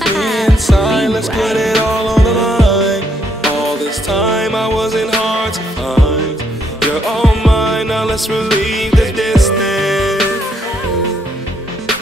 Inside, let's put it all on the line. All this time I wasn't hard to find. You're all mine, now let's relieve the distance.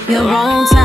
You're wrong.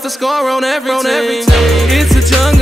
the score on everything. It's a jungle.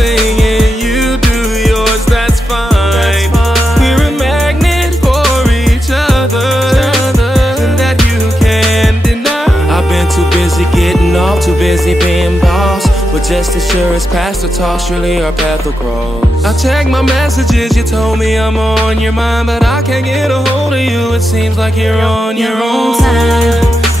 really being boss. But just as sure as pastor talks, really our path will cross. I check my messages, you told me I'm on your mind, but I can't get a hold of you. It seems like you're on your own. Time.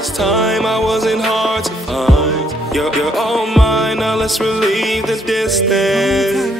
this time I wasn't hard to find. You're, you're all mine, now let's relieve the distance.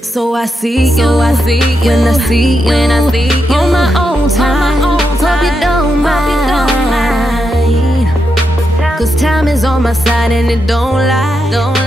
So I see you, so I see you, when I see you, when I see you on my own time. On my own time. Hope you don't mind. Cause time is on my side and it don't lie. Don't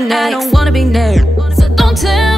be next. I don't wanna be next. So don't tell.